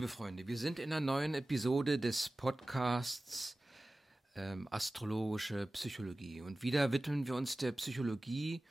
Liebe Freunde, wir sind in einer neuen Episode des Podcasts ähm, Astrologische Psychologie. Und wieder widmen wir uns der Psychologie.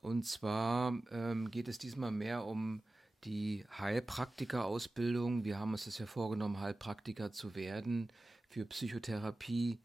Und zwar ähm, geht es diesmal mehr um die Heilpraktiker-Ausbildung. Wir haben uns das ja vorgenommen, Heilpraktiker zu werden für Psychotherapie.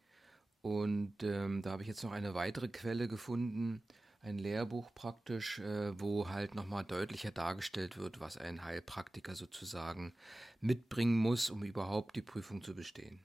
Und ähm, da habe ich jetzt noch eine weitere Quelle gefunden, ein Lehrbuch praktisch, äh, wo halt nochmal deutlicher dargestellt wird, was ein Heilpraktiker sozusagen mitbringen muss, um überhaupt die Prüfung zu bestehen.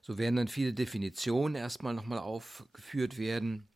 So werden dann viele Definitionen erstmal nochmal aufgeführt werden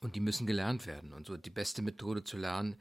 und die müssen gelernt werden. Und so die beste Methode zu lernen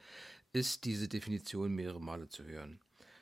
ist, diese Definition mehrere Male zu hören.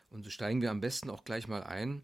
Und so steigen wir am besten auch gleich mal ein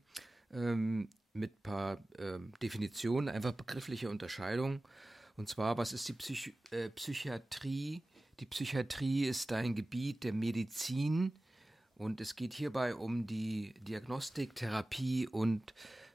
ähm, mit ein paar ähm, Definitionen, einfach begriffliche Unterscheidungen und zwar, was ist die Psych äh, Psychiatrie? Die Psychiatrie ist ein Gebiet der Medizin und es geht hierbei um die Diagnostik, Therapie und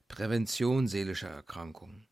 Prävention seelischer Erkrankungen.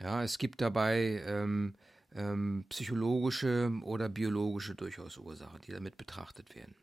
Ja, es gibt dabei ähm, ähm, psychologische oder biologische durchaus Ursachen, die damit betrachtet werden.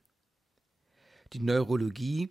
Die Neurologie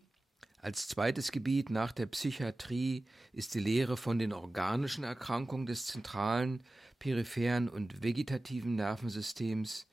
als zweites Gebiet nach der Psychiatrie ist die Lehre von den organischen Erkrankungen des zentralen, peripheren und vegetativen Nervensystems.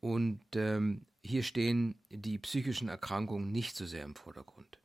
Und ähm, hier stehen die psychischen Erkrankungen nicht so sehr im Vordergrund.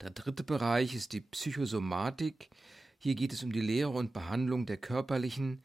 Der dritte Bereich ist die Psychosomatik. Hier geht es um die Lehre und Behandlung der körperlichen,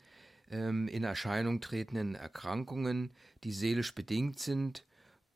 ähm, in Erscheinung tretenden Erkrankungen, die seelisch bedingt sind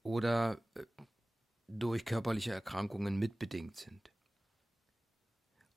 oder äh, durch körperliche Erkrankungen mitbedingt sind.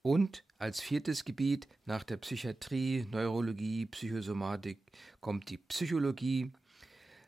Und als viertes Gebiet nach der Psychiatrie, Neurologie, Psychosomatik kommt die Psychologie.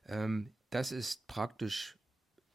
Ähm, das ist praktisch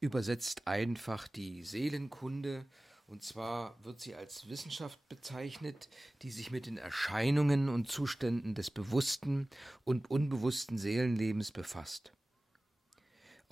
übersetzt einfach die Seelenkunde. Und zwar wird sie als Wissenschaft bezeichnet, die sich mit den Erscheinungen und Zuständen des bewussten und unbewussten Seelenlebens befasst.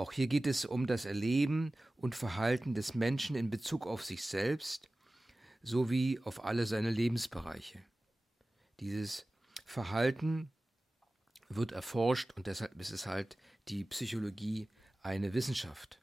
Auch hier geht es um das Erleben und Verhalten des Menschen in Bezug auf sich selbst sowie auf alle seine Lebensbereiche. Dieses Verhalten wird erforscht und deshalb ist es halt die Psychologie eine Wissenschaft.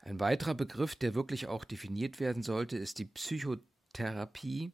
Ein weiterer Begriff, der wirklich auch definiert werden sollte, ist die Psychotherapie.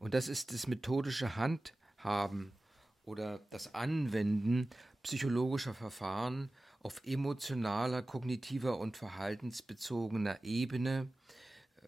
Und das ist das methodische Handhaben oder das Anwenden psychologischer Verfahren auf emotionaler, kognitiver und verhaltensbezogener Ebene,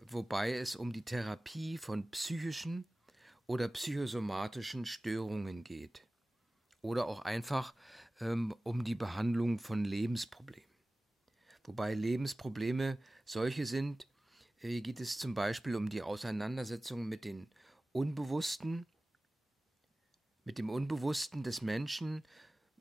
wobei es um die Therapie von psychischen oder psychosomatischen Störungen geht oder auch einfach ähm, um die Behandlung von Lebensproblemen. Wobei Lebensprobleme solche sind, äh, geht es zum Beispiel um die Auseinandersetzung mit den Unbewussten, mit dem Unbewussten des Menschen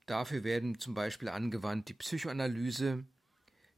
Dafür werden zum Beispiel angewandt die Psychoanalyse,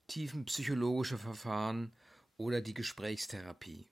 tiefenpsychologische Verfahren oder die Gesprächstherapie.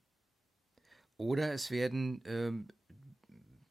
Oder es werden, ähm,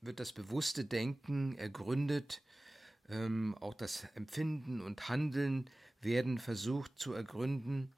wird das bewusste Denken ergründet, ähm, auch das Empfinden und Handeln werden versucht zu ergründen,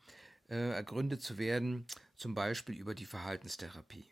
äh, ergründet zu werden, zum Beispiel über die Verhaltenstherapie.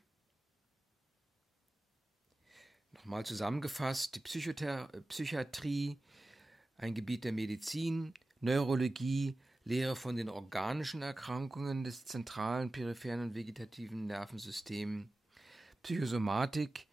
Nochmal zusammengefasst, die Psychothera Psychiatrie ein Gebiet der Medizin, Neurologie, Lehre von den organischen Erkrankungen des zentralen, peripheren und vegetativen Nervensystems, Psychosomatik,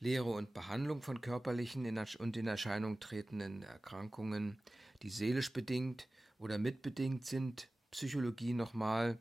Lehre und Behandlung von körperlichen und in Erscheinung tretenden Erkrankungen, die seelisch bedingt oder mitbedingt sind, Psychologie nochmal,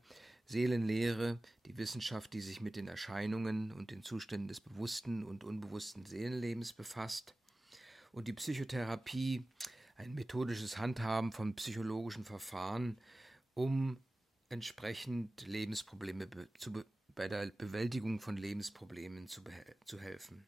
Seelenlehre, die Wissenschaft, die sich mit den Erscheinungen und den Zuständen des bewussten und unbewussten Seelenlebens befasst, und die Psychotherapie, ein methodisches Handhaben von psychologischen Verfahren, um entsprechend Lebensprobleme zu bei der Bewältigung von Lebensproblemen zu, zu helfen.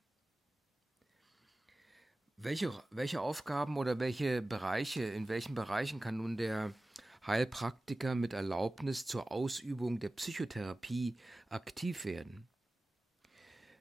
Welche, welche Aufgaben oder welche Bereiche, in welchen Bereichen kann nun der Heilpraktiker mit Erlaubnis zur Ausübung der Psychotherapie aktiv werden?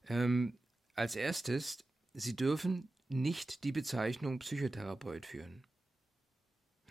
Ähm, als erstes, Sie dürfen nicht die Bezeichnung Psychotherapeut führen.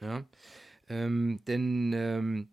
Ja? Ähm, denn ähm,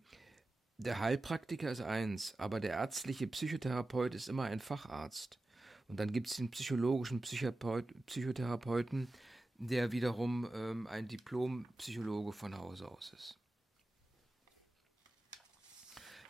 der Heilpraktiker ist eins, aber der ärztliche Psychotherapeut ist immer ein Facharzt. Und dann gibt es den psychologischen Psychotherapeut, Psychotherapeuten, der wiederum ähm, ein Diplompsychologe von Hause aus ist.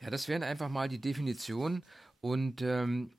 Ja, das wären einfach mal die Definitionen. Und ähm,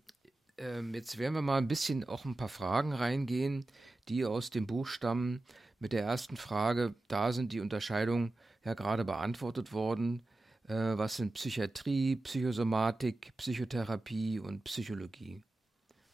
ähm, jetzt werden wir mal ein bisschen auch ein paar Fragen reingehen, die aus dem Buch stammen. Mit der ersten Frage, da sind die Unterscheidungen ja gerade beantwortet worden. Äh, was sind Psychiatrie, Psychosomatik, Psychotherapie und Psychologie?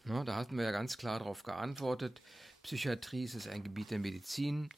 Na, da hatten wir ja ganz klar darauf geantwortet. Psychiatrie ist ein Gebiet der Medizin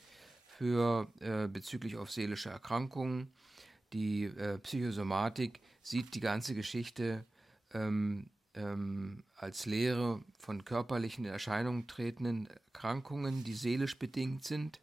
für äh, bezüglich auf seelische Erkrankungen. Die äh, Psychosomatik sieht die ganze Geschichte ähm, ähm, als Lehre von körperlichen Erscheinungen tretenden Erkrankungen, die seelisch bedingt sind.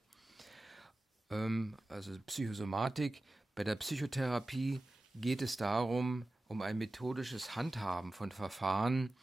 Ähm, also Psychosomatik. Bei der Psychotherapie geht es darum, um ein methodisches Handhaben von Verfahren,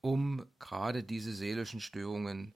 um gerade diese seelischen Störungen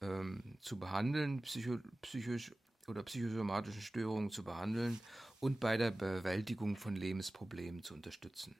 ähm, zu behandeln, psycho, psychisch oder psychosomatischen Störungen zu behandeln und bei der Bewältigung von Lebensproblemen zu unterstützen.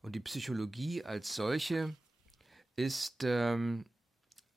Und die Psychologie als solche ist ähm,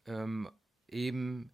ähm, eben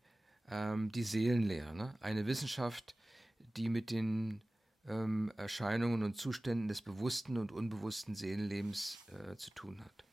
ähm, die Seelenlehre, ne? eine Wissenschaft, die mit den ähm, Erscheinungen und Zuständen des bewussten und unbewussten Seelenlebens äh, zu tun hat.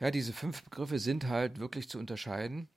Ja, diese fünf Begriffe sind halt wirklich zu unterscheiden.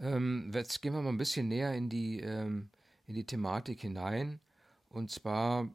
Ähm, jetzt gehen wir mal ein bisschen näher in die, ähm, in die Thematik hinein. Und zwar,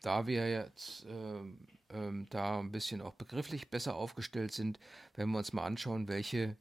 da wir jetzt ähm, da ein bisschen auch begrifflich besser aufgestellt sind, wenn wir uns mal anschauen, welche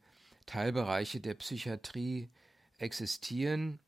Teilbereiche der Psychiatrie existieren.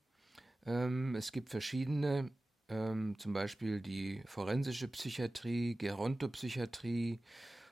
Ähm, es gibt verschiedene, ähm, zum Beispiel die forensische Psychiatrie, Gerontopsychiatrie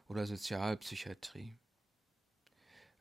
oder Sozialpsychiatrie.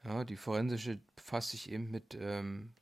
Ja, die forensische befasst sich eben mit, ähm,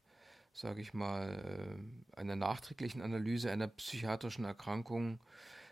sage ich mal, äh, einer nachträglichen Analyse einer psychiatrischen Erkrankung.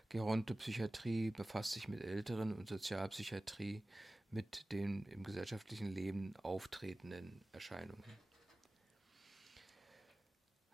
Gerontopsychiatrie befasst sich mit älteren und Sozialpsychiatrie mit den im gesellschaftlichen Leben auftretenden Erscheinungen.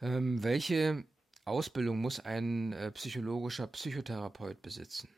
Ähm, welche Ausbildung muss ein äh, psychologischer Psychotherapeut besitzen?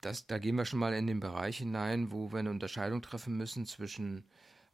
das, da gehen wir schon mal in den Bereich hinein, wo wir eine Unterscheidung treffen müssen zwischen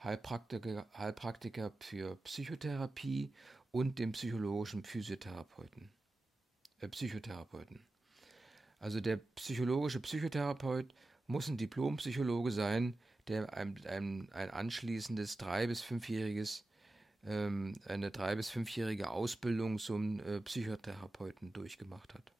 Heilpraktiker, Heilpraktiker für Psychotherapie und dem psychologischen Physiotherapeuten, äh, Psychotherapeuten. Also der psychologische Psychotherapeut muss ein Diplompsychologe sein, der ein, ein, ein anschließendes drei- bis fünfjähriges ähm, eine drei- bis fünfjährige Ausbildung zum äh, Psychotherapeuten durchgemacht hat.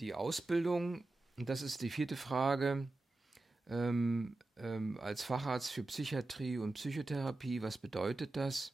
die Ausbildung, das ist die vierte Frage, ähm, ähm, als Facharzt für Psychiatrie und Psychotherapie, was bedeutet das?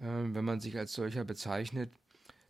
Ähm, wenn man sich als solcher bezeichnet,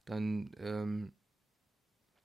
dann ähm,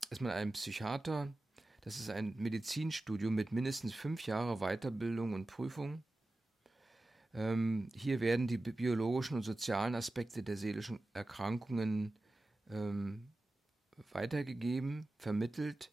ist man ein Psychiater. Das ist ein Medizinstudium mit mindestens fünf Jahre Weiterbildung und Prüfung. Ähm, hier werden die biologischen und sozialen Aspekte der seelischen Erkrankungen ähm, weitergegeben, vermittelt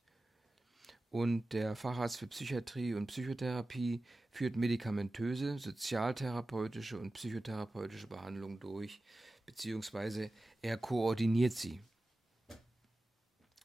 und der Facharzt für Psychiatrie und Psychotherapie führt medikamentöse, sozialtherapeutische und psychotherapeutische Behandlungen durch, beziehungsweise er koordiniert sie.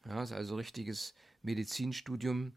Ja, ist also richtiges Medizinstudium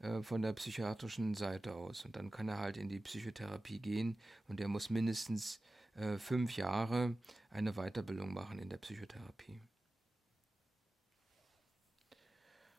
äh, von der psychiatrischen Seite aus. Und dann kann er halt in die Psychotherapie gehen und er muss mindestens äh, fünf Jahre eine Weiterbildung machen in der Psychotherapie.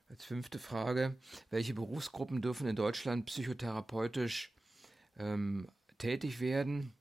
Als fünfte Frage, welche Berufsgruppen dürfen in Deutschland psychotherapeutisch ähm, tätig werden?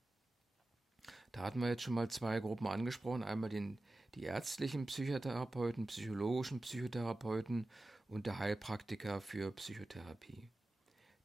Da hatten wir jetzt schon mal zwei Gruppen angesprochen. Einmal den, die ärztlichen Psychotherapeuten, psychologischen Psychotherapeuten und der Heilpraktiker für Psychotherapie.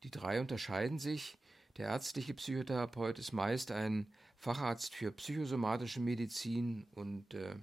Die drei unterscheiden sich. Der ärztliche Psychotherapeut ist meist ein Facharzt für psychosomatische Medizin und äh,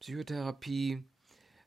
Psychotherapie.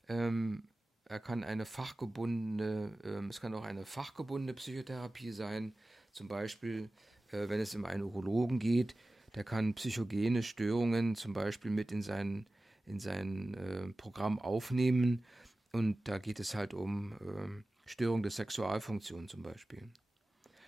Ähm, er kann eine fachgebundene, äh, es kann auch eine fachgebundene Psychotherapie sein, zum Beispiel, äh, wenn es um einen Urologen geht, der kann psychogene Störungen zum Beispiel mit in sein, in sein äh, Programm aufnehmen und da geht es halt um ähm, Störung der Sexualfunktion zum Beispiel.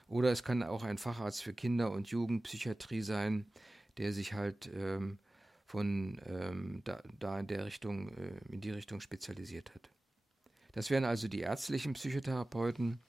Oder es kann auch ein Facharzt für Kinder- und Jugendpsychiatrie sein, der sich halt ähm, von ähm, da, da, in der Richtung, äh, in die Richtung spezialisiert hat. Das wären also die ärztlichen Psychotherapeuten,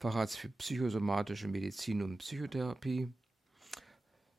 Facharzt für psychosomatische Medizin und Psychotherapie,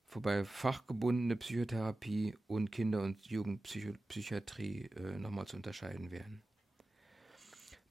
wobei fachgebundene Psychotherapie und Kinder- und Jugendpsychiatrie äh, nochmal zu unterscheiden wären.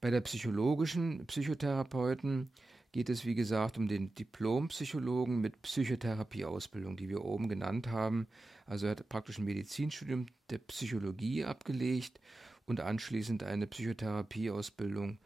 Bei der psychologischen Psychotherapeuten geht es, wie gesagt, um den Diplompsychologen mit Psychotherapieausbildung, die wir oben genannt haben. Also er hat praktisch ein Medizinstudium der Psychologie abgelegt und anschließend eine Psychotherapieausbildung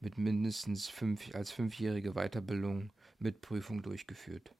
mit mindestens fünf, als fünfjährige Weiterbildung mit Prüfung durchgeführt.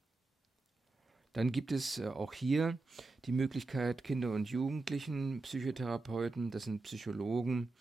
Dann gibt es äh, auch hier die Möglichkeit, Kinder- und Jugendlichen Psychotherapeuten, das sind Psychologen,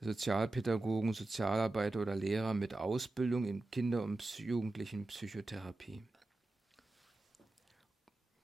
Sozialpädagogen, Sozialarbeiter oder Lehrer mit Ausbildung in Kinder- und Jugendlichen Psychotherapie.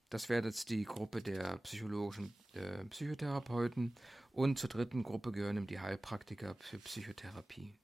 Das wäre jetzt die Gruppe der psychologischen äh, Psychotherapeuten und zur dritten Gruppe gehören die Heilpraktiker für Psychotherapie.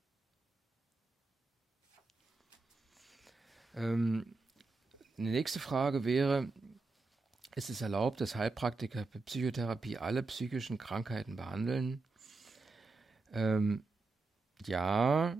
Ähm, eine nächste Frage wäre, ist es erlaubt, dass Heilpraktiker für Psychotherapie alle psychischen Krankheiten behandeln? Ähm, ja,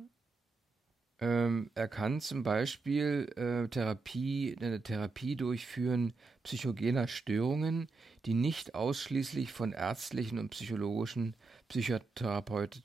ähm, er kann zum Beispiel äh, Therapie, eine Therapie durchführen psychogener Störungen, die nicht ausschließlich von ärztlichen und psychologischen Psychotherapeuten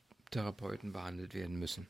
behandelt werden müssen.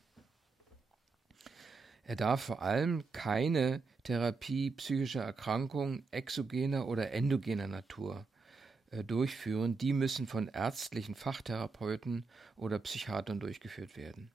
Er darf vor allem keine Therapie psychischer Erkrankungen exogener oder endogener Natur äh, durchführen. Die müssen von ärztlichen Fachtherapeuten oder Psychiatern durchgeführt werden.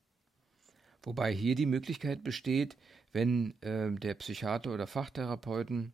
Wobei hier die Möglichkeit besteht, wenn äh, der Psychiater oder Fachtherapeuten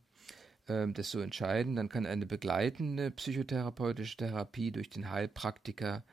äh, das so entscheiden, dann kann eine begleitende psychotherapeutische Therapie durch den Heilpraktiker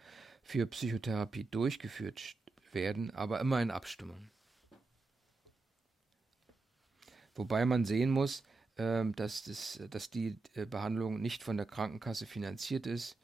für Psychotherapie durchgeführt werden, aber immer in Abstimmung. Wobei man sehen muss, ähm, dass, das, dass die äh, Behandlung nicht von der Krankenkasse finanziert ist.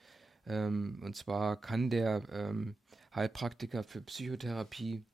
Ähm, und zwar kann der ähm, Heilpraktiker für Psychotherapie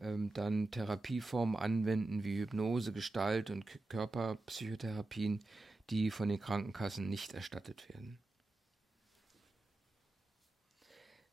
dann Therapieformen anwenden wie Hypnose, Gestalt und Körperpsychotherapien, die von den Krankenkassen nicht erstattet werden.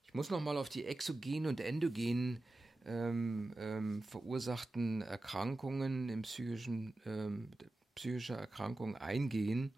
Ich muss nochmal auf die exogenen und endogenen ähm, ähm, verursachten Erkrankungen im psychischen, ähm, psychischer Erkrankung eingehen.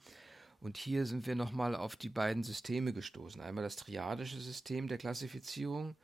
Und hier sind wir nochmal auf die beiden Systeme gestoßen. Einmal das triadische System der Klassifizierung,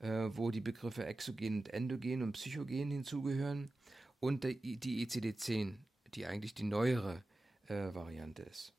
wo die Begriffe exogen und endogen und psychogen hinzugehören, und die ICD-10, die eigentlich die neuere äh, Variante ist.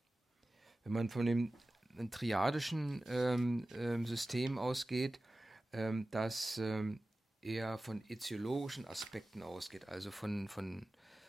Wenn man von dem triadischen ähm, ähm, System ausgeht, ähm, das ähm, eher von etiologischen Aspekten ausgeht, also von, von,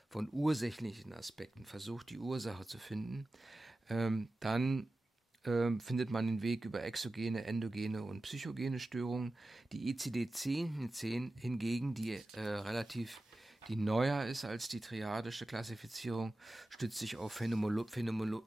von ursächlichen Aspekten, versucht die Ursache zu finden, ähm, dann findet man den Weg über exogene, endogene und psychogene Störungen. Die ECD-10 hingegen, die äh, relativ die neuer ist als die triadische Klassifizierung, stützt sich auf Phänomolo Phänomolo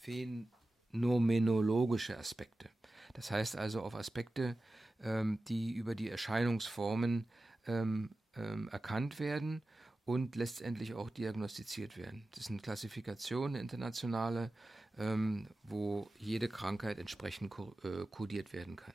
phänomenologische Aspekte. Das heißt also auf Aspekte, ähm, die über die Erscheinungsformen ähm, ähm, erkannt werden und letztendlich auch diagnostiziert werden. Das sind Klassifikationen, internationale, ähm, wo jede Krankheit entsprechend ko äh, kodiert werden kann.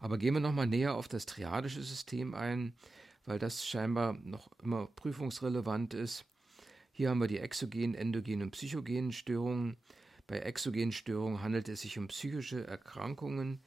Aber gehen wir nochmal näher auf das triadische System ein, weil das scheinbar noch immer prüfungsrelevant ist. Hier haben wir die exogenen, endogenen und psychogenen Störungen. Bei exogenen Störungen handelt es sich um psychische Erkrankungen,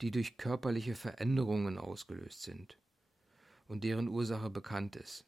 die durch körperliche Veränderungen ausgelöst sind und deren Ursache bekannt ist.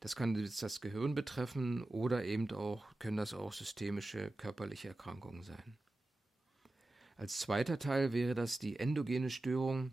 Das kann das Gehirn betreffen oder eben auch können das auch systemische körperliche Erkrankungen sein. Als zweiter Teil wäre das die endogene Störung,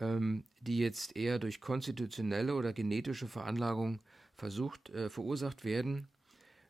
ähm, die jetzt eher durch konstitutionelle oder genetische Veranlagung versucht, äh, verursacht werden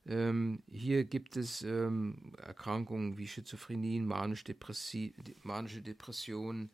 ähm, hier gibt es ähm, Erkrankungen wie Schizophrenie, manisch manische Depressionen,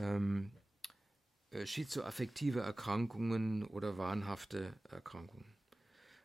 ähm, äh, schizoaffektive Erkrankungen oder wahnhafte Erkrankungen.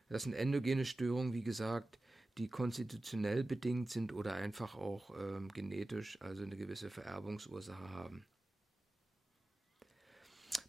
Das sind endogene Störungen, wie gesagt, die konstitutionell bedingt sind oder einfach auch ähm, genetisch, also eine gewisse Vererbungsursache haben.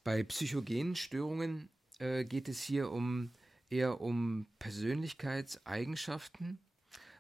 Bei psychogenen Störungen äh, geht es hier um eher um Persönlichkeitseigenschaften,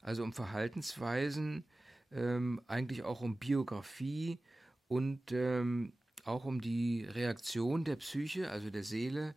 also um Verhaltensweisen, ähm, eigentlich auch um Biografie und ähm, auch um die Reaktion der Psyche, also der Seele,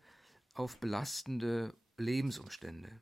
auf belastende Lebensumstände.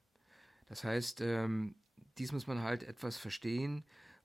Das heißt, ähm, dies muss man halt etwas verstehen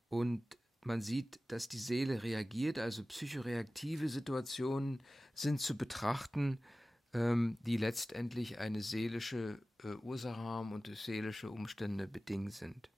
und man sieht, dass die Seele reagiert, also psychoreaktive Situationen sind zu betrachten, ähm, die letztendlich eine seelische äh, Ursache haben und durch seelische Umstände bedingt sind.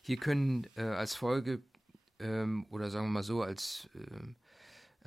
Hier können äh, als Folge ähm, oder sagen wir mal so als äh,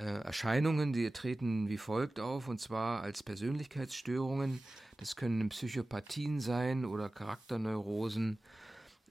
Erscheinungen, die treten wie folgt auf, und zwar als Persönlichkeitsstörungen. Das können Psychopathien sein oder Charakterneurosen.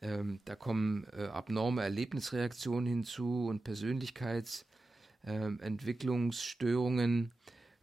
Ähm, da kommen äh, abnorme Erlebnisreaktionen hinzu und Persönlichkeitsentwicklungsstörungen. Ähm,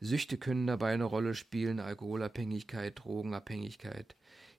Süchte können dabei eine Rolle spielen, Alkoholabhängigkeit, Drogenabhängigkeit.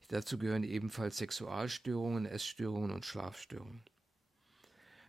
Dazu gehören ebenfalls Sexualstörungen, Essstörungen und Schlafstörungen.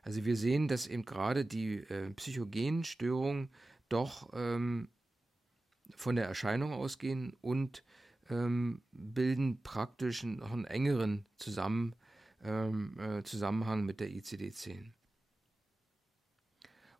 Also wir sehen, dass eben gerade die äh, psychogenen Störungen doch ähm, von der Erscheinung ausgehen und ähm, bilden praktisch noch einen engeren Zusammen, ähm, äh, Zusammenhang mit der ICD-10.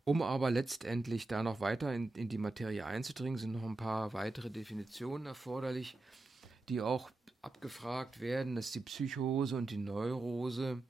Um aber letztendlich da noch weiter in, in, die Materie einzudringen, sind noch ein paar weitere Definitionen erforderlich, die auch abgefragt werden. Das ist die Psychose und die Neurose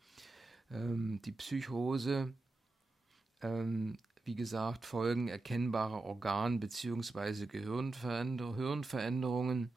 ähm, die Psychose, ähm, wie gesagt, Folgen erkennbarer Organ- bzw. Gehirnveränderungen,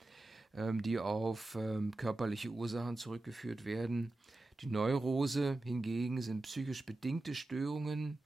ähm, die auf ähm, körperliche Ursachen zurückgeführt werden. Die Neurose hingegen sind psychisch bedingte Störungen,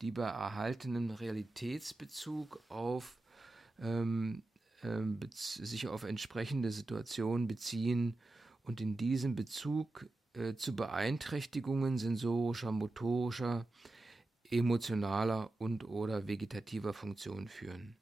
die bei erhaltenem Realitätsbezug auf ähm, ähm, sich auf entsprechende Situationen beziehen und in diesem Bezug äh, zu Beeinträchtigungen sensorischer, motorischer, emotionaler und oder vegetativer Funktion führen.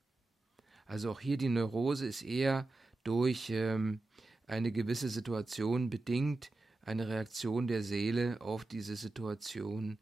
Also auch hier die Neurose ist eher durch ähm, eine gewisse Situation bedingt, eine Reaktion der Seele auf diese Situation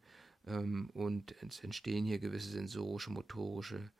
ähm, und es entstehen hier gewisse sensorische, motorische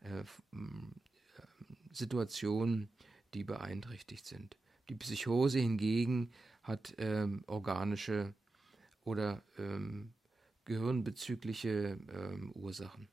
äh, Situationen, die beeinträchtigt sind. Die Psychose hingegen hat ähm, organische oder ähm, gehirnbezügliche ähm, Ursachen.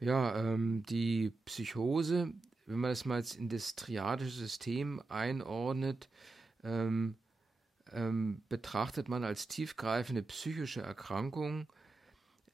Ja, ähm, die Psychose, wenn man das mal jetzt in das triadische System einordnet, ähm, ähm, betrachtet man als tiefgreifende psychische Erkrankung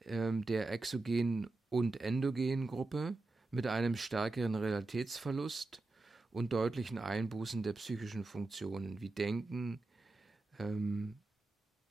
der exogenen und endogenen Gruppe mit einem stärkeren Realitätsverlust und deutlichen Einbußen der psychischen Funktionen wie Denken ähm,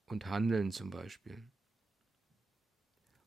und Handeln zum Beispiel.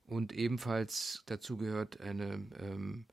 Und ebenfalls dazu gehört eine ähm,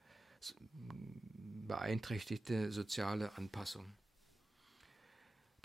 beeinträchtigte soziale Anpassung.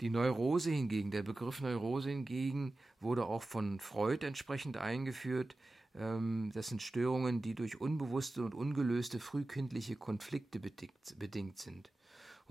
Die Neurose hingegen, der Begriff Neurose hingegen wurde auch von Freud entsprechend eingeführt. Ähm, das sind Störungen, die durch unbewusste und ungelöste frühkindliche Konflikte bedingt sind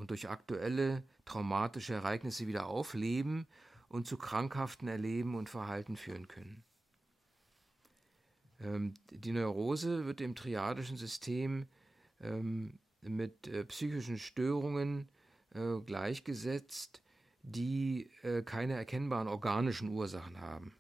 und durch aktuelle traumatische Ereignisse wieder aufleben und zu krankhaften Erleben und Verhalten führen können. Ähm, die Neurose wird im triadischen System ähm, mit äh, psychischen Störungen äh, gleichgesetzt, die äh, keine erkennbaren organischen Ursachen haben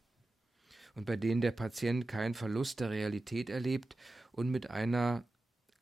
und bei denen der Patient keinen Verlust der Realität erlebt und mit einer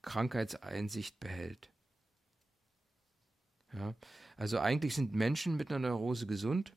Krankheitseinsicht behält. Ja? Also eigentlich sind Menschen mit einer Neurose gesund,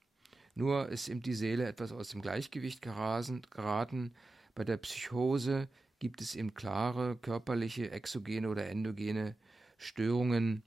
nur ist eben die Seele etwas aus dem Gleichgewicht geraten. Bei der Psychose gibt es eben klare körperliche, exogene oder endogene Störungen,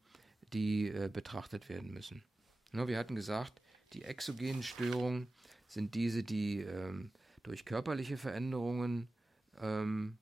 die äh, betrachtet werden müssen. Ja, wir hatten gesagt, die exogenen Störungen sind diese, die ähm, durch körperliche Veränderungen ähm,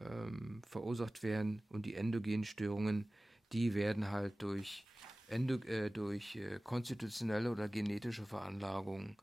ähm, verursacht werden und die endogenen Störungen, die werden halt durch endo, äh, durch äh, konstitutionelle oder genetische Veranlagungen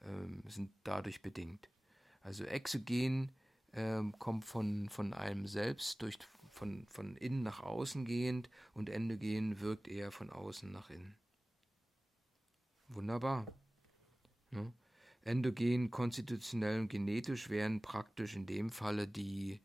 äh, sind dadurch bedingt. Also Exogen ähm, kommt von, von einem selbst, durch, von, von innen nach außen gehend und Endogen wirkt eher von außen nach innen. Wunderbar. Ne? Endogen, konstitutionell und genetisch wären praktisch in dem Falle die,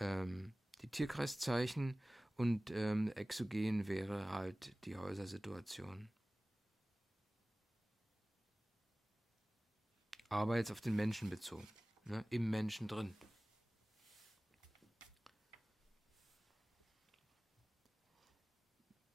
ähm, die Tierkreiszeichen und ähm, exogen wäre halt die Häusersituation. Aber jetzt auf den Menschen bezogen, ne? im Menschen drin.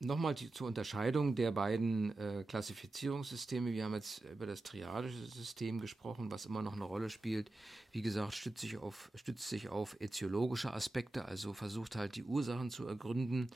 Nochmal die, zur Unterscheidung der beiden äh, Klassifizierungssysteme. Wir haben jetzt über das triadische System gesprochen, was immer noch eine Rolle spielt. Wie gesagt, stützt sich auf, stützt sich auf ätiologische Aspekte, also versucht halt die Ursachen zu ergründen.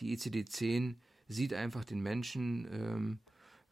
Die ICD-10 sieht einfach den Menschen ähm,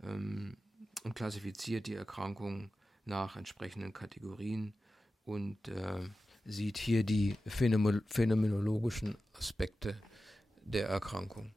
ähm, und klassifiziert die Erkrankung nach entsprechenden Kategorien und äh, sieht hier die phänomenologischen Aspekte der Erkrankung.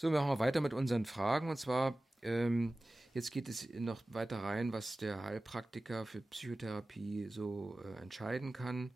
So, wir machen wir weiter mit unseren Fragen. Und zwar, ähm, jetzt geht es noch weiter rein, was der Heilpraktiker für Psychotherapie so äh, entscheiden kann.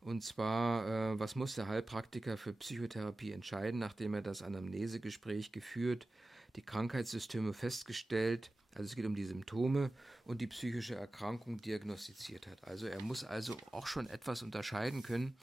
Und zwar, äh, was muss der Heilpraktiker für Psychotherapie entscheiden, nachdem er das Anamnesegespräch geführt, die Krankheitssysteme festgestellt, also es geht um die Symptome und die psychische Erkrankung diagnostiziert hat. Also er muss also auch schon etwas unterscheiden können.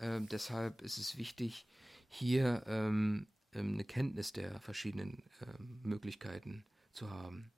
Ähm, deshalb ist es wichtig, hier ähm, eine Kenntnis der verschiedenen ähm, Möglichkeiten zu haben.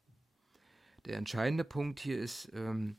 Der entscheidende Punkt hier ist ähm,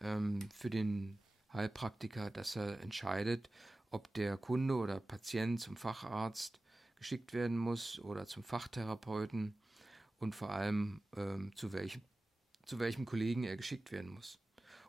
ähm, für den Heilpraktiker, dass er entscheidet, ob der Kunde oder Patient zum Facharzt geschickt werden muss oder zum Fachtherapeuten und vor allem ähm, zu, welchem, zu welchem Kollegen er geschickt werden muss.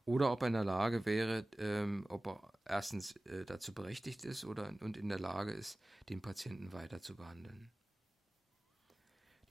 Oder ob er in der Lage wäre, ähm, ob er erstens äh, dazu berechtigt ist oder und in der Lage ist, den Patienten weiter zu behandeln.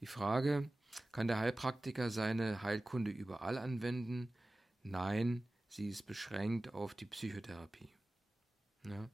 Die Frage, kann der Heilpraktiker seine Heilkunde überall anwenden? Nein, sie ist beschränkt auf die Psychotherapie. Ja.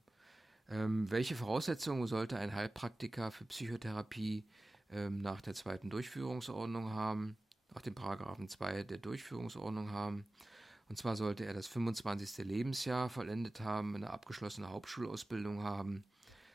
Ähm, welche Voraussetzungen sollte ein Heilpraktiker für Psychotherapie ähm, nach der zweiten Durchführungsordnung haben, nach dem Paragraphen 2 der Durchführungsordnung haben? Und zwar sollte er das 25. Lebensjahr vollendet haben, eine abgeschlossene Hauptschulausbildung haben,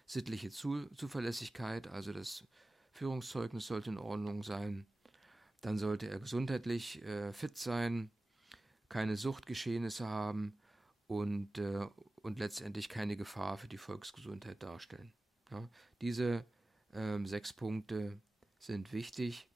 sittliche Zu Zuverlässigkeit, also das Führungszeugnis sollte in Ordnung sein. Dann sollte er gesundheitlich äh, fit sein, keine Suchtgeschehnisse haben und, äh, und letztendlich keine Gefahr für die Volksgesundheit darstellen. Ja, diese äh, sechs Punkte sind wichtig,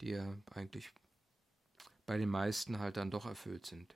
die ja eigentlich bei den meisten halt dann doch erfüllt sind.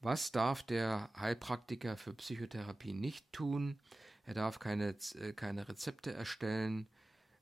Was darf der Heilpraktiker für Psychotherapie nicht tun? Er darf keine, äh, keine Rezepte erstellen,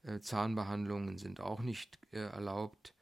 äh, Zahnbehandlungen sind auch nicht äh, erlaubt,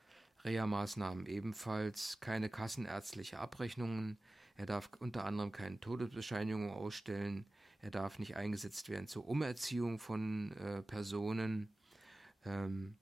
Reha-Maßnahmen ebenfalls, keine kassenärztliche Abrechnungen, er darf unter anderem keine Todesbescheinigungen ausstellen, er darf nicht eingesetzt werden zur Umerziehung von äh, Personen, ähm,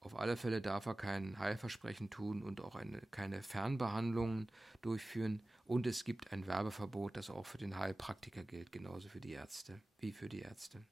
auf alle Fälle darf er kein Heilversprechen tun und auch eine, keine Fernbehandlungen durchführen. Und es gibt ein Werbeverbot, das auch für den Heilpraktiker gilt, genauso für die Ärzte wie für die Ärzte.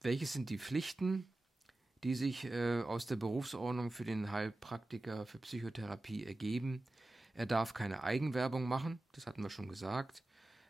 Welches sind die Pflichten, die sich äh, aus der Berufsordnung für den Heilpraktiker für Psychotherapie ergeben? Er darf keine Eigenwerbung machen, das hatten wir schon gesagt.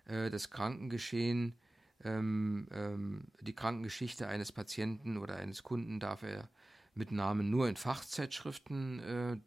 Äh, das Krankengeschehen ähm, ähm, die Krankengeschichte eines Patienten oder eines Kunden darf er mit Namen nur in Fachzeitschriften,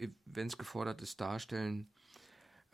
äh, wenn es gefordert ist, darstellen.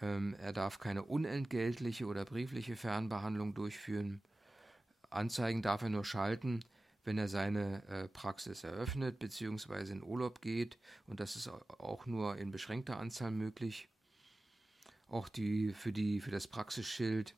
Ähm, er darf keine unentgeltliche oder briefliche Fernbehandlung durchführen. Anzeigen darf er nur schalten, wenn er seine äh, Praxis eröffnet bzw. in Urlaub geht und das ist auch nur in beschränkter Anzahl möglich. Auch die für die für das Praxisschild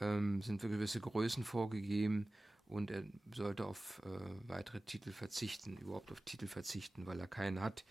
ähm, sind für gewisse Größen vorgegeben und er sollte auf äh, weitere Titel verzichten, überhaupt auf Titel verzichten, weil er keinen hat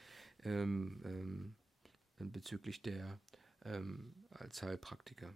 ähm, ähm, bezüglich der ähm, als Heilpraktiker.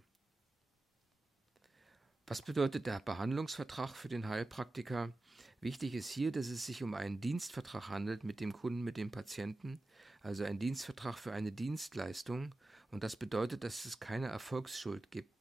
Was bedeutet der Behandlungsvertrag für den Heilpraktiker? Wichtig ist hier, dass es sich um einen Dienstvertrag handelt mit dem Kunden, mit dem Patienten, also ein Dienstvertrag für eine Dienstleistung. Und das bedeutet, dass es keine Erfolgsschuld gibt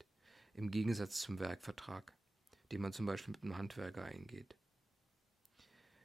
im Gegensatz zum Werkvertrag, den man zum Beispiel mit einem Handwerker eingeht.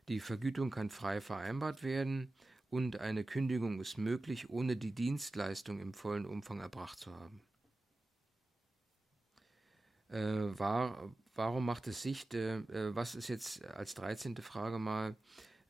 Die Vergütung kann frei vereinbart werden und eine Kündigung ist möglich, ohne die Dienstleistung im vollen Umfang erbracht zu haben. Äh, war, warum macht es Sicht? Äh, was ist jetzt als 13. Frage mal,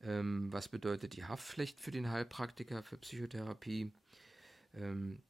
ähm, was bedeutet die Haftpflicht für den Heilpraktiker für Psychotherapie? Ähm,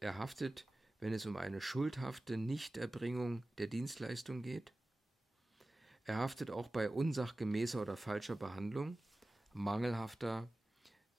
er haftet wenn es um eine schuldhafte Nichterbringung der Dienstleistung geht. Er haftet auch bei unsachgemäßer oder falscher Behandlung, mangelhafter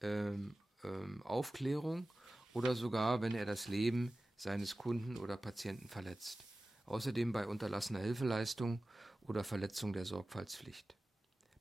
ähm, ähm, Aufklärung oder sogar, wenn er das Leben seines Kunden oder Patienten verletzt. außerdem bei unterlassener Hilfeleistung oder Verletzung der Sorgfaltspflicht.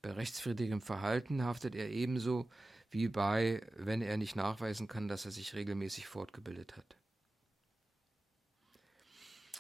Bei rechtswidrigem Verhalten haftet er ebenso wie bei, wenn er nicht nachweisen kann, dass er sich regelmäßig fortgebildet hat.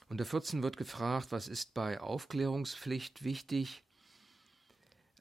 Unter 14 wird gefragt, was ist bei Aufklärungspflicht wichtig?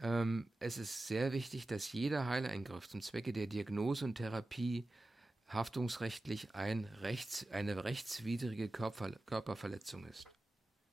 Ähm, es ist sehr wichtig, dass jeder Heileingriff zum Zwecke der Diagnose und Therapie haftungsrechtlich ein rechts, eine rechtswidrige Körper, Körperverletzung ist.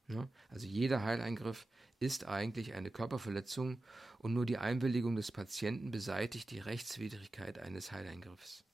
Ja? Also jeder Heileingriff ist eigentlich eine Körperverletzung und nur die Einwilligung des Patienten beseitigt die Rechtswidrigkeit eines Heileingriffs.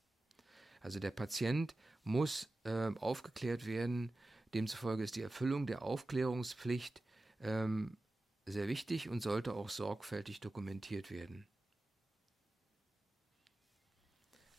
Also der Patient muss äh, aufgeklärt werden, demzufolge ist die Erfüllung der Aufklärungspflicht ähm, sehr wichtig und sollte auch sorgfältig dokumentiert werden.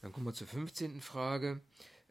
Dann kommen wir zur 15. Frage.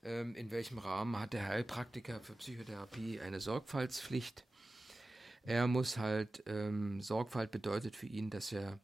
Ähm, in welchem Rahmen hat der Heilpraktiker für Psychotherapie eine Sorgfaltspflicht? Er muss halt, ähm, Sorgfalt bedeutet für ihn, dass er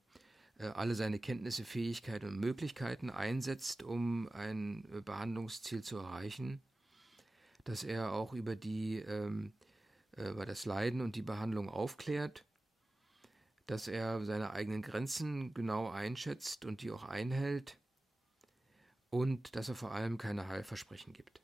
äh, alle seine Kenntnisse, Fähigkeiten und Möglichkeiten einsetzt, um ein äh, Behandlungsziel zu erreichen. Dass er auch über die, ähm, äh, über das Leiden und die Behandlung aufklärt. Dass er seine eigenen Grenzen genau einschätzt und die auch einhält. Und dass er vor allem keine Heilversprechen gibt.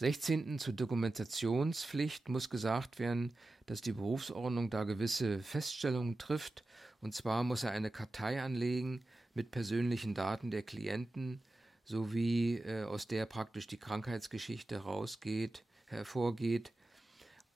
16. Zur Dokumentationspflicht muss gesagt werden, dass die Berufsordnung da gewisse Feststellungen trifft, und zwar muss er eine Kartei anlegen mit persönlichen Daten der Klienten, sowie äh, aus der praktisch die Krankheitsgeschichte rausgeht, hervorgeht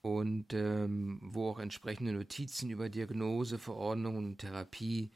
und ähm, wo auch entsprechende Notizen über Diagnose, Verordnung und Therapie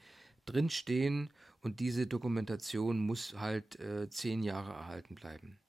drinstehen und diese Dokumentation muss halt äh, zehn Jahre erhalten bleiben.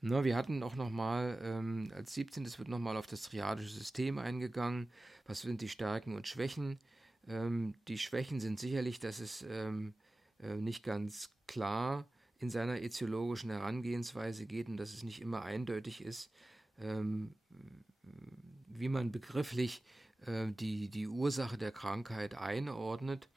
Na, wir hatten auch nochmal ähm, als 17. Es wird nochmal auf das triadische System eingegangen. Was sind die Stärken und Schwächen? Ähm, die Schwächen sind sicherlich, dass es ähm, äh, nicht ganz klar in seiner äthiologischen Herangehensweise geht und dass es nicht immer eindeutig ist, ähm, wie man begrifflich äh, die, die Ursache der Krankheit einordnet.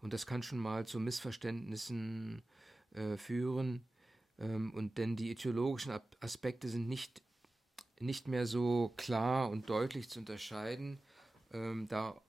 Und das kann schon mal zu Missverständnissen äh, führen ähm, und denn die ideologischen Aspekte sind nicht, nicht mehr so klar und deutlich zu unterscheiden, ähm, da,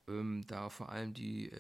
da vor allem die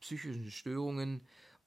psychischen Störungen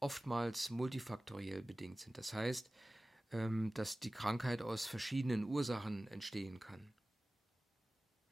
oftmals multifaktoriell bedingt sind. Das heißt, ähm, dass die Krankheit aus verschiedenen Ursachen entstehen kann.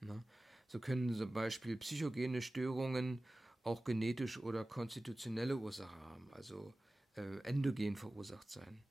Na? So können zum Beispiel psychogene Störungen auch genetisch oder konstitutionelle Ursache haben, also äh, endogen verursacht sein.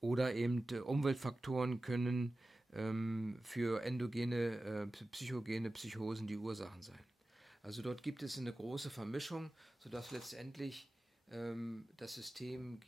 Oder eben äh, Umweltfaktoren können ähm, für endogene, äh, psychogene Psychosen die Ursachen sein. Also dort gibt es eine große Vermischung, sodass letztendlich ähm, das System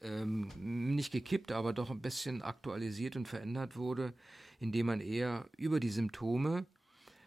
ähm, nicht gekippt, aber doch ein bisschen aktualisiert und verändert wurde, indem man eher über die Symptome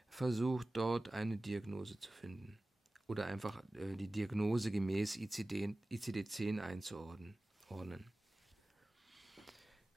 versucht, dort eine Diagnose zu finden. Oder einfach äh, die Diagnose gemäß ICD, ICD-10 einzuordnen.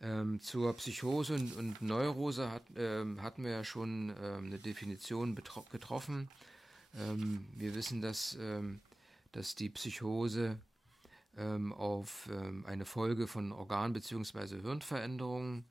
Ähm, zur Psychose und, und Neurose hat, ähm, hatten wir ja schon ähm, eine Definition getroffen. Ähm, wir wissen, dass, ähm, dass die Psychose ähm, auf eine Folge von Organ- bzw. Hirnveränderungen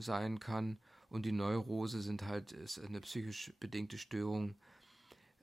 sein kann und die Neurose sind halt ist eine psychisch bedingte Störung,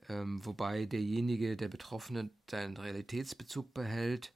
wobei derjenige, der Betroffene, seinen Realitätsbezug behält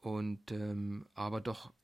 und aber doch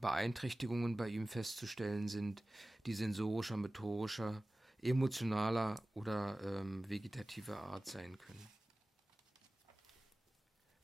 Beeinträchtigungen bei ihm festzustellen sind, die sensorischer, motorischer, emotionaler oder ähm, vegetativer Art sein können.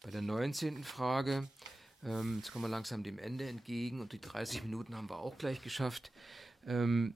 Bei der 19. Frage, ähm, jetzt kommen wir langsam dem Ende entgegen und die 30 Minuten haben wir auch gleich geschafft, ähm,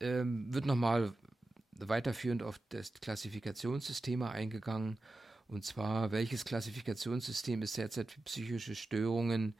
ähm, wird nochmal weiterführend auf das Klassifikationssystem eingegangen. Und zwar, welches Klassifikationssystem ist derzeit für psychische Störungen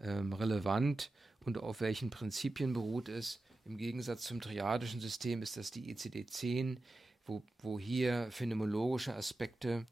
ähm, relevant und auf welchen Prinzipien beruht es. Im Gegensatz zum triadischen System ist das die ICD-10, wo, wo hier phänomenologische Aspekte,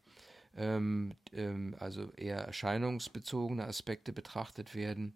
ähm, ähm, also eher erscheinungsbezogene Aspekte betrachtet werden.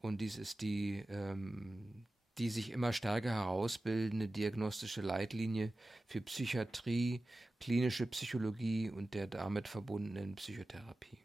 Und dies ist die, ähm, die sich immer stärker herausbildende diagnostische Leitlinie für Psychiatrie, klinische Psychologie und der damit verbundenen Psychotherapie.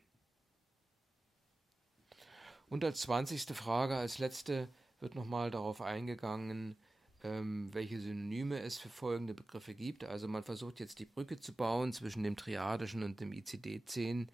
Und als zwanzigste Frage, als letzte, wird nochmal darauf eingegangen, ähm, welche Synonyme es für folgende Begriffe gibt. Also man versucht jetzt die Brücke zu bauen zwischen dem Triadischen und dem ICD-10.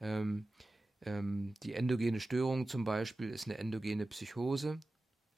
Ähm, ähm, die endogene Störung zum Beispiel ist eine endogene Psychose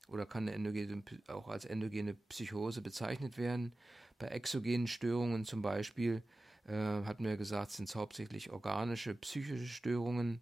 oder kann eine endogene, auch als endogene Psychose bezeichnet werden. Bei exogenen Störungen zum Beispiel äh, hatten wir gesagt, sind es hauptsächlich organische psychische Störungen,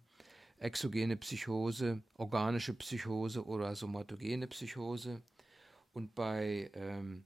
exogene Psychose, organische Psychose oder somatogene Psychose. Und bei ähm,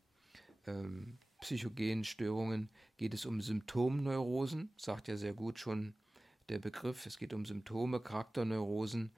ähm, psychogenen Störungen geht es um Symptomneurosen, sagt ja sehr gut schon der Begriff. Es geht um Symptome, Charakterneurosen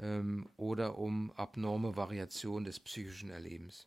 ähm, oder um abnorme Variation des psychischen Erlebens.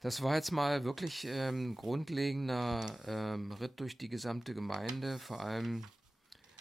Das war jetzt mal wirklich ähm, grundlegender ähm, Ritt durch die gesamte Gemeinde, vor allem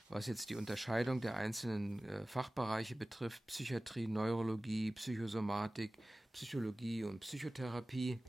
was jetzt die Unterscheidung der einzelnen äh, Fachbereiche betrifft, Psychiatrie, Neurologie, Psychosomatik, Psychologie und Psychotherapie,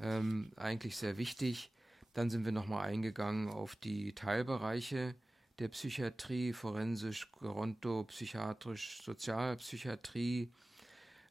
ähm, eigentlich sehr wichtig. Dann sind wir nochmal eingegangen auf die Teilbereiche der Psychiatrie, forensisch, geronto, psychiatrisch, Sozialpsychiatrie,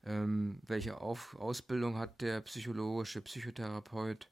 ähm, welche auf Ausbildung hat der psychologische Psychotherapeut,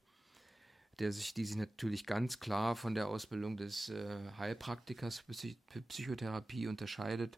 der sich, die sich natürlich ganz klar von der Ausbildung des äh, Heilpraktikers für Psychotherapie unterscheidet.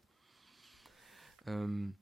Ähm,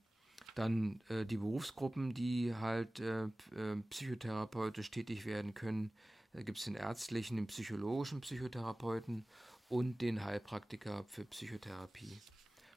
dann äh, die Berufsgruppen, die halt äh, äh psychotherapeutisch tätig werden können. Da gibt es den ärztlichen, den psychologischen Psychotherapeuten und den Heilpraktiker für Psychotherapie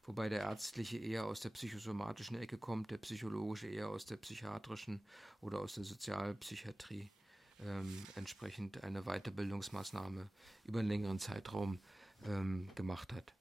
wobei der ärztliche eher aus der psychosomatischen Ecke kommt, der psychologische eher aus der psychiatrischen oder aus der Sozialpsychiatrie ähm, entsprechend eine Weiterbildungsmaßnahme über einen längeren Zeitraum ähm, gemacht hat.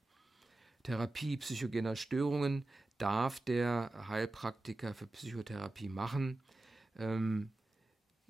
Therapie psychogener Störungen darf der Heilpraktiker für Psychotherapie machen. Ähm,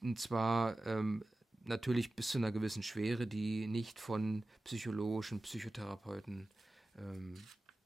und zwar ähm, natürlich bis zu einer gewissen Schwere, die nicht von psychologischen Psychotherapeuten ähm,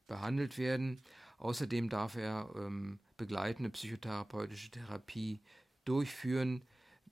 behandelt werden. Außerdem darf er ähm, begleitende psychotherapeutische Therapie durchführen,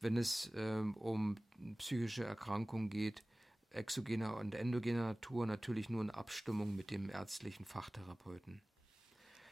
wenn es ähm, um psychische Erkrankungen geht, exogener und endogener Natur, natürlich nur in Abstimmung mit dem ärztlichen Fachtherapeuten.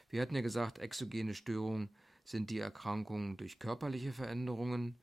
Wir hatten ja gesagt, exogene Störungen sind die Erkrankungen durch körperliche Veränderungen.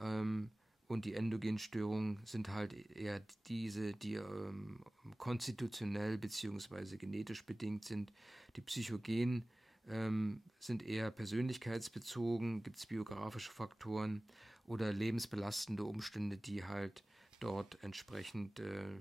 Ähm, und die Endogenstörungen sind halt eher diese, die ähm, konstitutionell bzw. genetisch bedingt sind. Die Psychogenen ähm, sind eher persönlichkeitsbezogen, gibt es biografische Faktoren oder lebensbelastende Umstände, die halt dort entsprechend, äh, äh,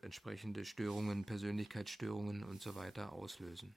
entsprechende Störungen, Persönlichkeitsstörungen und so weiter auslösen.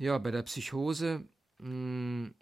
Ja, bei der Psychose hm,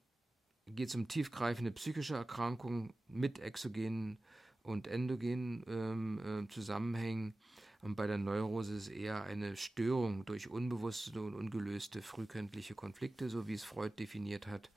geht es um tiefgreifende psychische Erkrankungen mit exogenen und endogenen ähm, äh, Zusammenhängen. Und bei der Neurose ist es eher eine Störung durch unbewusste und ungelöste frühkindliche Konflikte, so wie es Freud definiert hat.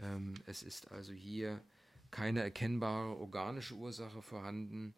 Ähm, es ist also hier keine erkennbare organische Ursache vorhanden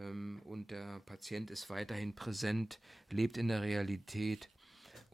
ähm, und der Patient ist weiterhin präsent, lebt in der Realität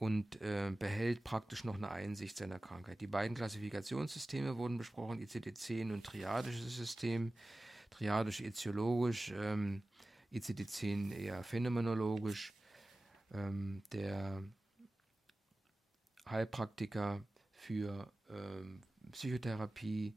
und äh, behält praktisch noch eine Einsicht seiner Krankheit. Die beiden Klassifikationssysteme wurden besprochen, ICD-10 und triadisches System. Triadisch etiologisch, ähm, ICD-10 eher phänomenologisch. Ähm, der Heilpraktiker für ähm, Psychotherapie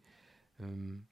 ähm,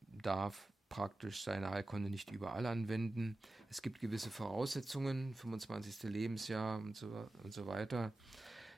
darf praktisch seine Heilkunde nicht überall anwenden. Es gibt gewisse Voraussetzungen, 25. Lebensjahr und so, und so weiter.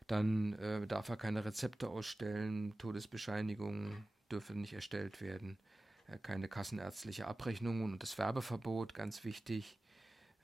Dann äh, darf er keine Rezepte ausstellen, Todesbescheinigungen dürfen nicht erstellt werden, äh, keine kassenärztliche Abrechnungen und das Werbeverbot, ganz wichtig,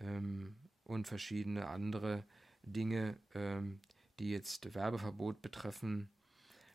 ähm, und verschiedene andere Dinge, ähm, die jetzt Werbeverbot betreffen.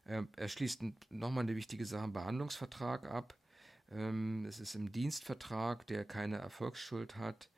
Äh, er schließt nochmal eine wichtige Sache, Behandlungsvertrag ab ähm, es ist im Dienstvertrag, der keine Erfolgsschuld hat.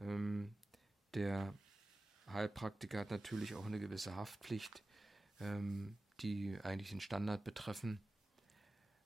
Ähm, der Heilpraktiker hat natürlich auch eine gewisse Haftpflicht, ähm, die eigentlich den Standard betreffen.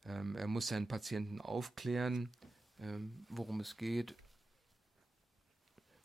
Ähm, er muss seinen Patienten aufklären, ähm, worum es geht.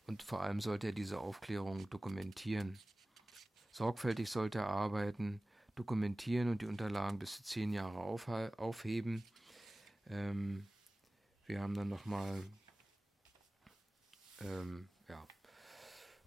Und vor allem sollte er diese Aufklärung dokumentieren. Sorgfältig sollte er arbeiten, dokumentieren und die Unterlagen bis zu zehn Jahre aufheben. Ähm, wir haben dann nochmal, ähm, ja,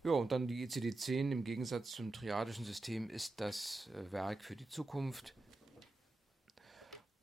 Ja, und dann die ICD-10 im Gegensatz zum triadischen System ist das äh, Werk für die Zukunft.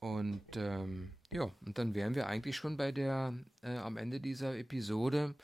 Und ähm, ja, und dann wären wir eigentlich schon bei der, äh, am Ende dieser Episode,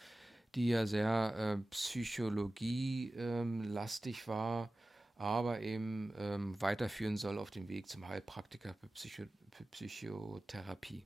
die ja sehr äh, psychologielastig ähm, war, aber eben ähm, weiterführen soll auf dem Weg zum Heilpraktiker für, Psycho Psychotherapie.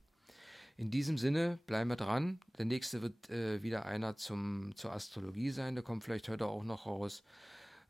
In diesem Sinne bleiben wir dran. Der nächste wird äh, wieder einer zum, zur Astrologie sein. Der kommt vielleicht heute auch noch raus,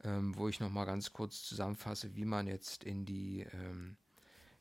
ähm, wo ich noch mal ganz kurz zusammenfasse, wie man jetzt in die, ähm,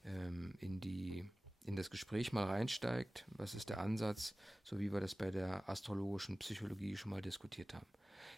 ähm, in die in das Gespräch mal reinsteigt. Was ist der Ansatz, so wie wir das bei der astrologischen Psychologie schon mal diskutiert haben.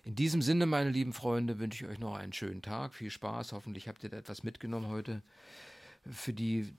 In diesem Sinne, meine lieben Freunde, wünsche ich euch noch einen schönen Tag. Viel Spaß. Hoffentlich habt ihr da etwas mitgenommen heute. Für die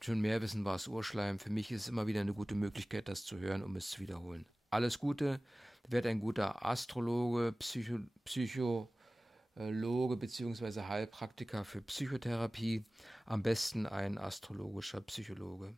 schon mehr wissen, war es Urschleim. Für mich ist es immer wieder eine gute Möglichkeit, das zu hören, um es zu wiederholen. Alles Gute, werdet ein guter Astrologe, Psycho, Psychologe bzw. Heilpraktiker für Psychotherapie. Am besten ein astrologischer Psychologe.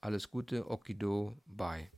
Alles Gute, Okido, bye.